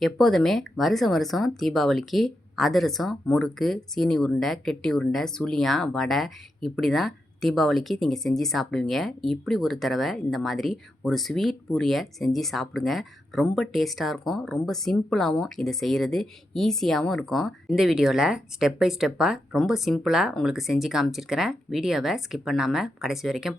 எப்போதுமே வருஷம் வருஷம் தீபாவளிக்கு அதிரசம் முறுக்கு சீனி உருண்டை கெட்டி உருண்டை சுழியான் வடை இப்படி தான் தீபாவளிக்கு நீங்கள் செஞ்சு சாப்பிடுவீங்க. இப்படி ஒரு தடவை இந்த மாதிரி ஒரு ஸ்வீட் பூரியை செஞ்சு சாப்பிடுங்க. ரொம்ப டேஸ்ட்டாக இருக்கும். ரொம்ப சிம்பிளாகவும் இதை செய்கிறது ஈஸியாகவும் இருக்கும். இந்த வீடியோவில் ஸ்டெப் பை ஸ்டெப்பாக ரொம்ப சிம்பிளாக உங்களுக்கு செஞ்சு காமிச்சிருக்கிறேன். வீடியோவை ஸ்கிப் பண்ணாமல் கடைசி வரைக்கும்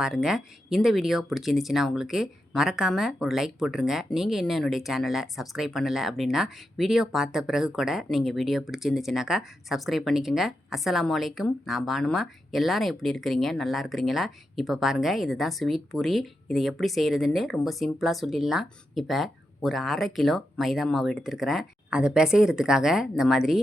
பாருங்கள் இந்த வீடியோ பிடிச்சிருந்துச்சுன்னா உங்களுக்கு மறக்காமல் ஒரு லைக் போட்டுருங்க. நீங்கள் இன்னும் என்னுடைய சேனலை சப்ஸ்கிரைப் பண்ணலை அப்படின்னா வீடியோ பார்த்த பிறகு கூட நீங்கள் வீடியோ பிடிச்சிருந்துச்சுனாக்கா சப்ஸ்கிரைப் பண்ணிக்கோங்க. அஸ்ஸலாமு அலைக்கும். நான் பானுமா. எல்லாரும் எப்படி இருக்கிறீங்க? நல்லா இருக்கிறீங்களா? இப்போ பாருங்கள் இதுதான் ஸ்வீட் பூரி. இதை எப்படி செய்கிறதுன்னு ரொம்ப சிம்பிளாக சொல்லிடலாம். இப்போ ஒரு அரை கிலோ மைதா மாவு எடுத்துருக்கிறேன். அதை பிசையிறதுக்காக இந்த மாதிரி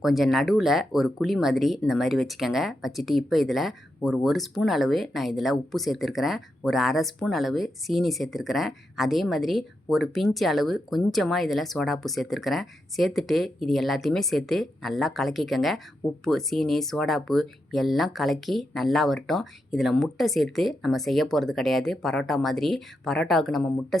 கொஞ்சம் நடுவில் ஒரு குழி மாதிரி இந்த மாதிரி வச்சுக்கோங்க. வச்சுட்டு இப்போ இதில் ஒரு ஒரு ஸ்பூன் அளவு நான் இதில் உப்பு சேர்த்துருக்குறேன். ஒரு அரை ஸ்பூன் அளவு சீனி சேர்த்துருக்குறேன். அதே மாதிரி ஒரு பிஞ்சு அளவு கொஞ்சமாக இதில் சோடாப்பு சேர்த்துருக்குறேன். சேர்த்துட்டு இது எல்லாத்தையுமே சேர்த்து நல்லா கலக்கிக்கங்க. உப்பு சீனி சோடாப்பு எல்லாம் கலக்கி நல்லா வரட்டும். இதில் முட்டை சேர்த்து நம்ம செய்ய போகிறது கிடையாது. பரோட்டா மாதிரி பரோட்டாவுக்கு நம்ம முட்டை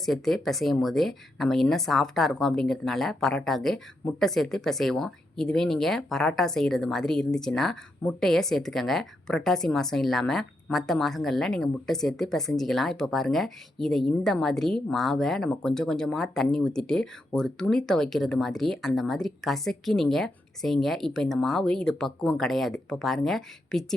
சேர்த்து பிசையும் போது நம்ம இன்னும் சாஃப்டாக இருக்கும் அப்படிங்கிறதுனால பரோட்டாவுக்கு முட்டை சேர்த்து பிசைவோம். இதுவே நீங்கள் பரோட்டா செய்கிறது மாதிரி இருந்துச்சுன்னா முட்டையை சேர்த்துக்கங்க. புரட்டாசி மாதம் இல்லாமல் மற்ற மாதங்களில் நீங்கள் முட்டை சேர்த்து பிசைஞ்சிக்கலாம். இப்போ பாருங்கள் இதை இந்த மாதிரி மாவை நம்ம கொஞ்சம் கொஞ்சமாக தண்ணி ஊற்றிட்டு ஒரு துணி துவைக்கிறது மாதிரி அந்த மாதிரி கசக்கி நீங்கள் செய்யுங்க. இப்போ இந்த மாவு இது பக்குவம் கிடையாது. இப்போ பாருங்கள் பிச்சு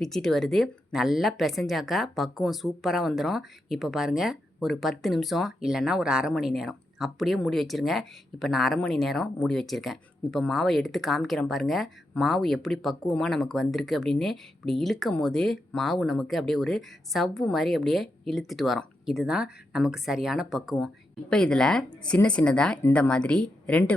பிச்சுட்டு வருது. நல்லா பிசைஞ்சாக்கா பக்குவம் சூப்பராக வந்துடும் இப்போ பாருங்கள் ஒரு பத்து நிமிஷம் இல்லைன்னா ஒரு அரை மணி நேரம். அப்படியே மூடி வச்சுருங்க. இப்போ நான் அரை மணி நேரம் மூடி வச்சுருக்கேன். இப்போ மாவை எடுத்து காமிக்கிறேன் பாருங்கள் மாவு எப்படி பக்குவமாக நமக்கு வந்திருக்கு அப்படின்னு. இப்படி இழுக்கும் போது மாவு நமக்கு அப்படியே ஒரு சவ்வு மாதிரி அப்படியே இழுத்துட்டு வரோம். இதுதான் நமக்கு சரியான பக்குவம். இப்போ இதில் சின்ன சின்னதாக இந்த மாதிரி ரெண்டு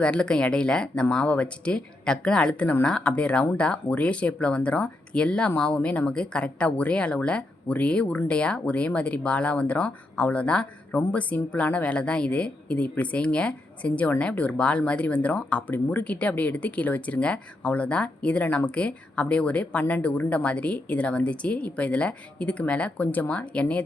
விரலுக்கும் இடையில இந்த மாவை வச்சுட்டு டக்குன்னு அழுத்தினோம்னா அப்படியே ரவுண்டாக ஒரே ஷேப்பில் வந்துடும் எல்லா மாவுமே நமக்கு கரெக்டாக ஒரே அளவில் ஒரே உருண்டையாக ஒரே மாதிரி பாலாக வந்துடும் அவ்வளோதான் ரொம்ப சிம்பிளான வேலை தான் இது. இது இப்படி செய்யுங்க. செஞ்ச உடனே இப்படி ஒரு பால் மாதிரி வந்துடும் அப்படி முறுக்கிட்டு அப்படியே எடுத்து கீழே வச்சுருங்க. அவ்வளோதான் இதில் நமக்கு அப்படியே ஒரு பன்னெண்டு உருண்டை மாதிரி இதில் வந்துச்சு. இப்போ இதில் இதுக்கு மேலே கொஞ்சமாக எண்ணெயை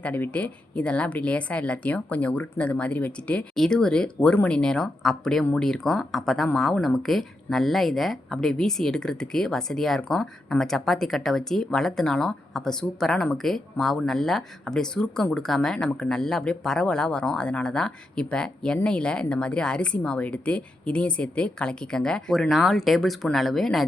தடவிட்டு இதெல்லாம் அப்படி லேசாக எல்லாத்தையும் கொஞ்சம் உருட்டுனது மாதிரி வச்சுட்டு இது ஒரு ஒரு மணி நேரம் அப்படியே மூடி இருக்கும். அப்போ தான் மாவு நமக்கு நல்லா இதை அப்படியே வீசி எடுக்கிறதுக்கு வசதியாக இருக்கும். நம்ம சப்பாத்தி கட்டை வச்சு வளர்த்துனாலும் அப்போ சூப்பராக நமக்கு மாவு நல்லா அப்படியே சுருக்கம் கொடுக்காம நமக்கு நல்லா அப்படியே பரவலாக வரும். அதனால தான் இப்போ எண்ணெயில் இந்த மாதிரி அரிசி மாவை எடுத்து இதையும் சேர்த்து கலக்கிக்கங்க. ஒரு நாலு டேபிள் ஸ்பூன் அளவு நான்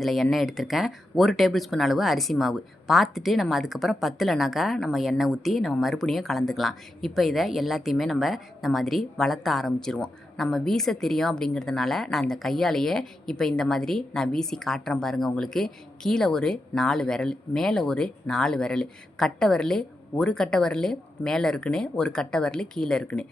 இதில் எண்ணெய் எடுத்திருக்கேன். ஒரு டேபிள் ஸ்பூன் அளவு அரிசி மாவு. பார்த்துட்டு நம்ம அதுக்கப்புறம் பத்தலைனாக்கா நம்ம எண்ணெய் ஊற்றி நம்ம மறுபடியும் கலந்துக்கலாம். இப்போ இதை எல்லாத்தையுமே நம்ம இந்த மாதிரி வளர்த்த ஆரம்பிச்சிருவோம். நம்ம வீச தெரியும் அப்படிங்கிறதுனால நான் இந்த கையாலேயே இப்போ இந்த மாதிரி நான் வீசி காட்டுறேன் பாருங்கள் உங்களுக்கு. கீழே ஒரு நாலு விரல் மேலே ஒரு நாலு விரல் கட்டை விரல் ஒரு கட்டை விரல் மேலே இருக்குன்னு ஒரு கட்டை விரல் கீழே இருக்குன்னு.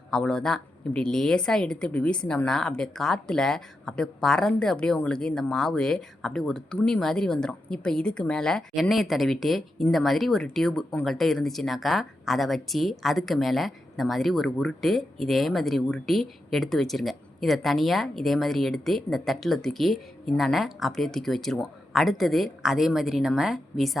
அவ்வளோதான் இப்படி லேசாக எடுத்து இப்படி வீசினோம்னா அப்படியே காற்றுல அப்படியே பறந்து அப்படியே உங்களுக்கு இந்த மாவு அப்படியே ஒரு துணி மாதிரி வந்துடும் இப்போ இதுக்கு மேலே எண்ணெயை தடவிட்டு இந்த மாதிரி ஒரு டியூப் உங்கள்கிட்ட இருந்துச்சுனாக்கா அதை வச்சு அதுக்கு மேலே இந்த மாதிரி ஒரு உருட்டு இதே மாதிரி உருட்டி எடுத்து வச்சுருங்க. இதை தனியாக இதே மாதிரி எடுத்து இந்த தட்டில் தூக்கி இந்தான அப்படியே தூக்கி வச்சுருவோம். அடுத்தது அதே மாதிரி நம்ம வீச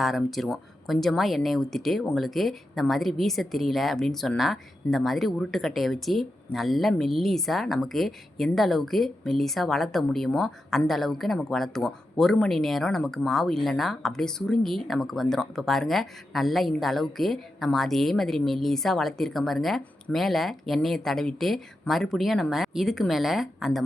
ஆரம்பிச்சிருவோம். கொஞ்சமாக எண்ணெயை ஊற்றிட்டு உங்களுக்கு இந்த மாதிரி வீச தெரியல அப்படின்னு சொன்னால் இந்த மாதிரி உருட்டுக்கட்டையை வச்சு நல்ல மெல்லீஸாக நமக்கு எந்த அளவுக்கு மெல்லீஸாக வளர்த்த முடியுமோ அந்த அளவுக்கு நமக்கு வளர்த்துவோம். ஒரு மணி நேரம் நமக்கு மாவு இல்லைன்னா அப்படியே சுருங்கி நமக்கு வந்துடும் இப்போ பாருங்கள் நல்லா இந்த அளவுக்கு நம்ம அதே மாதிரி மெல்லீஸாக வளர்த்திருக்கோம் பாருங்கள் மேலே எண்ணெயை தடவிட்டு மறுபடியும் நம்ம இதுக்கு மேலே அந்த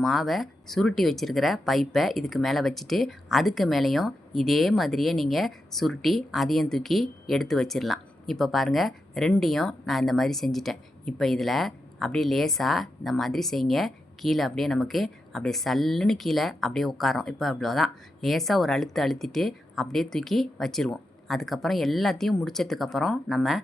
மாவை சுருட்டி வச்சுருக்கிற பைப்பை இதுக்கு மேலே வச்சுட்டு அதுக்கு மேலேயும் இதே மாதிரியே நீங்கள் சுருட்டி அதையும் தூக்கி எடுத்து வச்சிடலாம் இப்போ பாருங்கள் ரெண்டையும் நான் இந்த மாதிரி செஞ்சிட்டேன். இப்போ இதில் அப்படியே லேசாக இந்த மாதிரி செய்யுங்க கீழே அப்படியே நமக்கு அப்படியே சல்லுன்னு கீழே அப்படியே உட்காரோம் இப்போ அவ்வளோதான். லேசாக ஒரு அழுத்து அழுத்திட்டு அப்படியே தூக்கி வச்சுருவோம். அதுக்கப்புறம் எல்லாத்தையும் முடித்ததுக்கப்புறம் நம்ம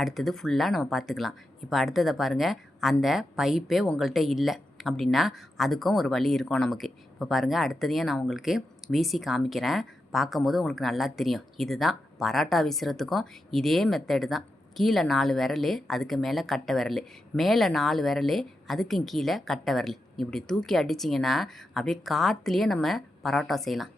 அடுத்தது ஃபுல்லாக நம்ம பார்த்துக்கலாம். இப்போ அடுத்ததை பாருங்கள் அந்த பைப்பே உங்கள்கிட்ட இல்லை அப்படின்னா அதுக்கும் ஒரு வழி இருக்கும் நமக்கு. இப்போ பாருங்கள் அடுத்ததையும் நான் உங்களுக்கு வீசி காமிக்கிறேன். பார்க்கும்போது உங்களுக்கு நல்லா தெரியும். இதுதான் பராட்டா வீசுகிறதுக்கும் இதே மெத்தடு தான். கீழே நாலு விரல் அதுக்கு மேலே கட்டை விரல். மேலே நாலு விரல் அதுக்கும் கீழே கட்டை விரல். இப்படி தூக்கி அடிச்சிங்கன்னா அப்படியே காற்றுலேயே நம்ம பரோட்டா செய்யலாம்.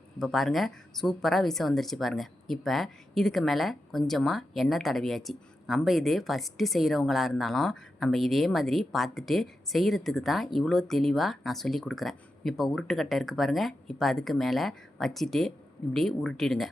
இப்போ பாருங்கள் சூப்பராக விசை வந்துருச்சு பாருங்கள் இப்போ இதுக்கு மேலே கொஞ்சமாக எண்ணெய் தடவியாச்சு. நம்ம இது ஃபஸ்ட்டு செய்கிறவங்களாக இருந்தாலும் நம்ம இதே மாதிரி பார்த்துட்டு செய்கிறதுக்கு தான் இவ்வளோ தெளிவாக நான் சொல்லி கொடுக்குறேன். இப்போ உருட்டுக்கட்டை இருக்குது பாருங்கள் இப்போ அதுக்கு மேலே வச்சுட்டு இப்படி உருட்டிடுங்க.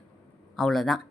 அவ்வளோதான்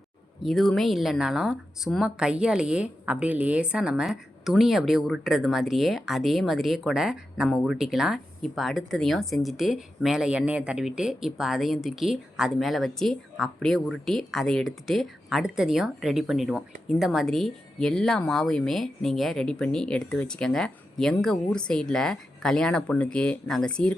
இதுவுமே இல்லைன்னாலும் சும்மா கையாலேயே அப்படியே லேசாக நம்ம துணியை அப்படியே உருட்டுறது மாதிரியே அதே மாதிரியே கூட நம்ம உருட்டிக்கலாம். இப்போ அடுத்ததையும் செஞ்சுட்டு மேலே எண்ணெயை தடவிட்டு இப்போ அதையும் தூக்கி அது மேலே வச்சு அப்படியே உருட்டி அதை எடுத்துட்டு அடுத்ததையும் ரெடி பண்ணிவிடுவோம் இந்த மாதிரி எல்லா மாவையுமே நீங்கள் ரெடி பண்ணி எடுத்து வச்சுக்கோங்க. எங்கள் ஊர் சைடில் கல்யாண பொண்ணுக்கு நாங்கள் சீர்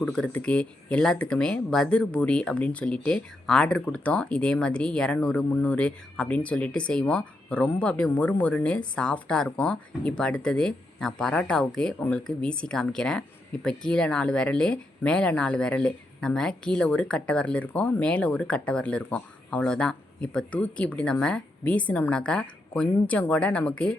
கொடுக்கறதுக்கு எல்லாத்துக்குமே பதுர் பூரி அப்படின்னு சொல்லிட்டு ஆர்டர் கொடுத்தோம். இதே மாதிரி இரநூறு முந்நூறு அப்படின்னு சொல்லிட்டு செய்வோம். ரொம்ப அப்படியே மொறு மொறுன்னு சாஃப்டாக இருக்கும். இப்போ அடுத்தது நான் பரோட்டாவுக்கு உங்களுக்கு வீசி காமிக்கிறேன். இப்போ கீழே நாலு விரல் மேலே நாலு விரல். நம்ம கீழே ஒரு கட்டை விரல் இருக்கும் மேலே ஒரு கட்டை விரல் இருக்கும். அவ்வளோதான் இப்போ தூக்கி இப்படி நம்ம வீசினோம்னாக்கா கொஞ்சம் கூட நமக்கு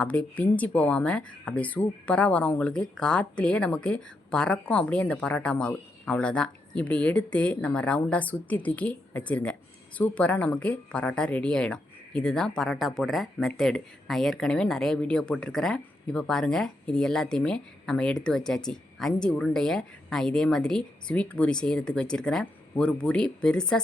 அப்படியே பிஞ்சு போகாமல் அப்படியே சூப்பராக வரும். உங்களுக்கு காற்றுலேயே நமக்கு பறக்கும் அப்படியே இந்த பரோட்டா மாவு. அவ்வளோதான் இப்படி எடுத்து நம்ம ரவுண்டாக சுற்றி தூக்கி வச்சுருங்க. சூப்பராக நமக்கு பரோட்டா ரெடி ஆகிடும் இதுதான் பரோட்டா போடுற மெத்தேடு நான் ஏற்கனவே நிறைய வீடியோ போட்டிருக்கிறேன். இப்போ பாருங்கள் இது எல்லாத்தையுமே நம்ம எடுத்து வச்சாச்சு. அஞ்சு உருண்டையை நான் இதே மாதிரி ஸ்வீட் பூரி செய்கிறதுக்கு வச்சுருக்கிறேன். ஒரு பூரி பெருசாக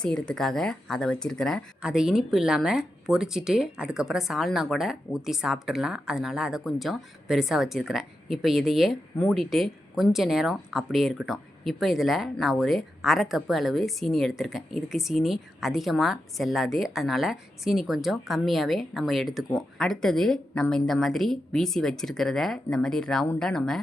செய்கிறதுக்காக அதை வச்சுருக்கிறேன். அதை இனிப்பு இல்லாமல் பொறிச்சிட்டு அதுக்கப்புறம் சால்னா கூட ஊற்றி சாப்பிட்றலாம் அதனால் அதை கொஞ்சம் பெருசாக வச்சுருக்கிறேன். இப்போ இதையே மூடிட்டு கொஞ்ச நேரம் அப்படியே இருக்கட்டும். இப்போ இதில் நான் ஒரு அரை கப்பு அளவு சீனி எடுத்திருக்கேன். இதுக்கு சீனி அதிகமாக செல்லாது. அதனால் சீனி கொஞ்சம் கம்மியாகவே நம்ம எடுத்துக்குவோம். அடுத்தது நம்ம இந்த மாதிரி வீசி வச்சுருக்கிறத இந்த மாதிரி ரவுண்டாக நம்ம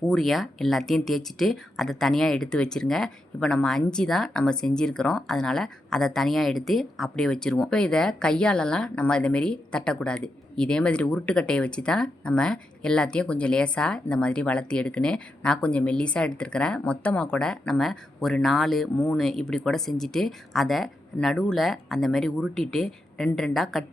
பூரியாக எல்லாத்தையும் தேய்ச்சிட்டு அதை தனியாக எடுத்து வச்சுருங்க. இப்போ நம்ம அஞ்சு தான் நம்ம செஞ்சுருக்கிறோம். அதனால் அதை தனியாக எடுத்து அப்படியே வச்சுருவோம். இப்போ இதை கையாலலாம் நம்ம இதேமாரி தட்டக்கூடாது. இதே மாதிரி உருட்டுக்கட்டையை வச்சு தான் நம்ம எல்லாத்தையும் கொஞ்சம் லேசாக இந்த மாதிரி வளர்த்தி எடுக்கணும் நான் கொஞ்சம் மெல்லிஸாக எடுத்துருக்கிறேன். மொத்தமாக கூட நம்ம ஒரு நாலு மூணு இப்படி கூட செஞ்சுட்டு அதை நடுவில் அந்த மாதிரி உருட்டிட்டு ரெண்டு ரெண்டாக கட்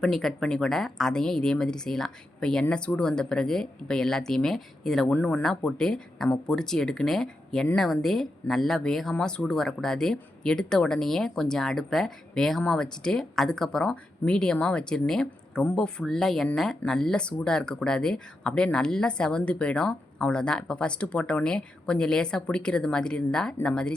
பண்ணி கட் பண்ணி கூட அதையும் இதே மாதிரி செய்யலாம். இப்போ எண்ணெய் சூடு வந்த பிறகு இப்போ எல்லாத்தையுமே இதில் ஒன்று ஒன்றா போட்டு நம்ம பொரித்து எடுக்கணும் எண்ணெய் வந்து நல்லா வேகமாக சூடு வரக்கூடாது. எடுத்த உடனேயே கொஞ்சம் அடுப்பை வேகமாக வச்சுட்டு அதுக்கப்புறம் மீடியமாக வச்சிருந்தேன் ரொம்ப ஃபுல்லாக எண்ணெய் நல்ல சூடாக இருக்கக்கூடாது. அப்படியே நல்லா செவந்து போயிடும். அவ்வளோதான் இப்போ ஃபஸ்ட்டு போட்டோடனே கொஞ்சம் லேசாக பிடிக்கிறது மாதிரி இருந்தால் இந்த மாதிரி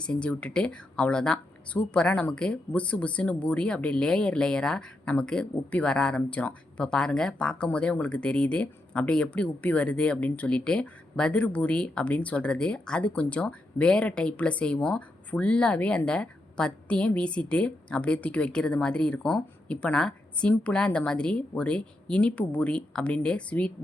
செஞ்சு விட்டுட்டு அவ்வளோதான் சூப்பராக நமக்கு புஸ்ஸு புஸ்ஸுன்னு பூரி அப்படியே லேயர் லேயராக நமக்கு உப்பி வர ஆரம்பிச்சிடும் இப்போ பாருங்கள் பார்க்கும் போதே உங்களுக்கு தெரியுது. அப்படியே எப்படி உப்பி வருது அப்படின்னு சொல்லிட்டு பதிரு பூரி அப்படின்னு சொல்கிறது அது கொஞ்சம் வேறு டைப்பில் செய்வோம். ஃபுல்லாகவே அந்த பத்தியும் வீசிட்டு அப்படியே தூக்கி வைக்கிறது மாதிரி இருக்கும். இப்போ நான் சிம்பிளாக இந்த மாதிரி ஒரு இனிப்பு பூரி அப்படின்ட்டு ஸ்வீட்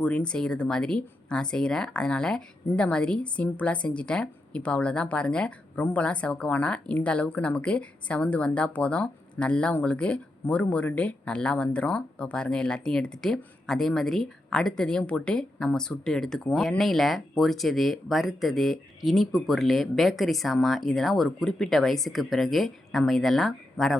பூரின்னு செய்கிறது மாதிரி நான் செய்கிறேன் அதனால் இந்த மாதிரி சிம்பிளாக செஞ்சுட்டேன். இப்போ அவ்வளோதான் பாருங்கள் ரொம்பலாம் செவக்க வேணாம். இந்த அளவுக்கு நமக்கு செவந்து வந்தால் போதும். நல்லா உங்களுக்கு மொறு மொருண்டு நல்லா வந்துடும் இப்போ பாருங்கள் எல்லாத்தையும் எடுத்துகிட்டு அதே மாதிரி அடுத்ததையும் போட்டு நம்ம சுட்டு எடுத்துக்குவோம். எண்ணெயில் பொரிச்சது வறுத்தது இனிப்பு பொருள் பேக்கரி சாமான் இதெல்லாம் ஒரு குறிப்பிட்ட வயசுக்கு பிறகு நம்ம இதெல்லாம் வர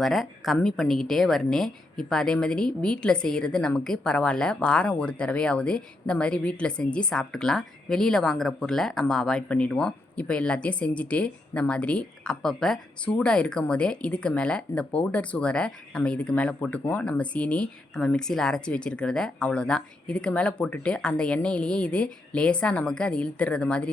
வர கம்மி பண்ணிக்கிட்டே வரணும். இப்போ அதே மாதிரி வீட்டில் செய்கிறது நமக்கு பரவாயில்ல. வாரம் ஒரு தடவையாவது இந்த மாதிரி வீட்டில் செஞ்சு சாப்பிட்டுக்கலாம். வெளியில் வாங்குகிற பொருளை நம்ம அவாய்ட் பண்ணிவிடுவோம் இப்போ எல்லாத்தையும் செஞ்சுட்டு இந்த மாதிரி அப்பப்போ சூடாக இருக்கும் போதே இதுக்கு மேலே இந்த பவுடர் சுகரை நம்ம இதுக்கு மேலே போட்டுக்குவோம். நம்ம சீனி நம்ம மிக்சியில் அரைச்சி வச்சுருக்கிறத அவ்வளோதான். இதுக்கு மேலே போட்டுட்டு அந்த எண்ணெயிலேயே இது லேசாக நமக்கு அது இழுத்துறது மாதிரி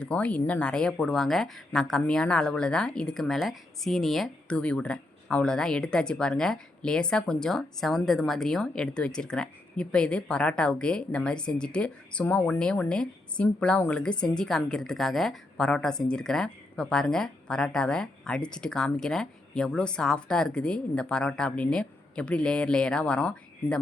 இருக்கும். இன்னும் நிறைய போடுவாங்க. நான் கம்மியான அளவில் தான் இதுக்கு மேலே சீனியை தூவி விடுறேன். அவ்வளோதான். எடுத்தாச்சு பாருங்கள் லேசாக கொஞ்சம் செவந்தது மாதிரியும் எடுத்து வச்சுருக்கிறேன். இப்போ இது பரோட்டாவுக்கு இந்த மாதிரி செஞ்சுட்டு சும்மா ஒன்றே ஒன்று சிம்பிளாக உங்களுக்கு செஞ்சு காமிக்கிறதுக்காக பரோட்டா செஞ்சுருக்கிறேன். இப்போ பாருங்கள் பரோட்டாவை அடிச்சுட்டு காமிக்கிறேன். எவ்வளோ சாஃப்டாக இருக்குது இந்த பரோட்டா அப்படின்னு. எப்படி லேயர் லேயராக வரும். இந்த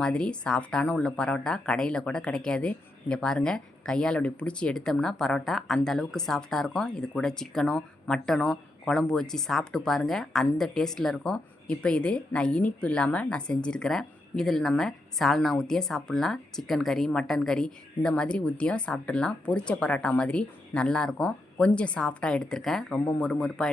மாதிரி சாஃப்டான உள்ள பரோட்டா கடையில் கூட கிடைக்காது. இங்கே பாருங்கள் கையால் அப்படி பிடிச்சி எடுத்தோம்னா பரோட்டா அந்த அளவுக்கு சாஃப்டாக இருக்கும். இது கூட சிக்கனோ மட்டனோ குழம்பு வச்சு சாப்பிட்டு பாருங்கள் அந்த டேஸ்ட்டில் இருக்கும். இப்போ இது நான் இனிப்பு இல்லாமல் நான் செஞ்சுருக்கிறேன். இதில் நம்ம சால்னா ஊற்றியும் சாப்பிட்லாம். சிக்கன் கறி மட்டன் கறி இந்த மாதிரி ஊற்றியும் சாப்பிட்றலாம் பொரிச்ச பரோட்டா மாதிரி நல்லாயிருக்கும் கொஞ்சம் சாஃப்டாக எடுத்திருக்கேன். ரொம்ப மொறுமொறுப்பாக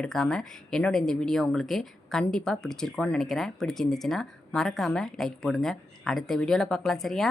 எடுக்காமல் என்னோட இந்த வீடியோ உங்களுக்கு கண்டிப்பாக பிடிச்சிருக்கோன்னு நினைக்கிறேன். பிடிச்சிருந்துச்சுன்னா மறக்காமல் லைக் போடுங்க. அடுத்த வீடியோவில் பார்க்கலாம் சரியா?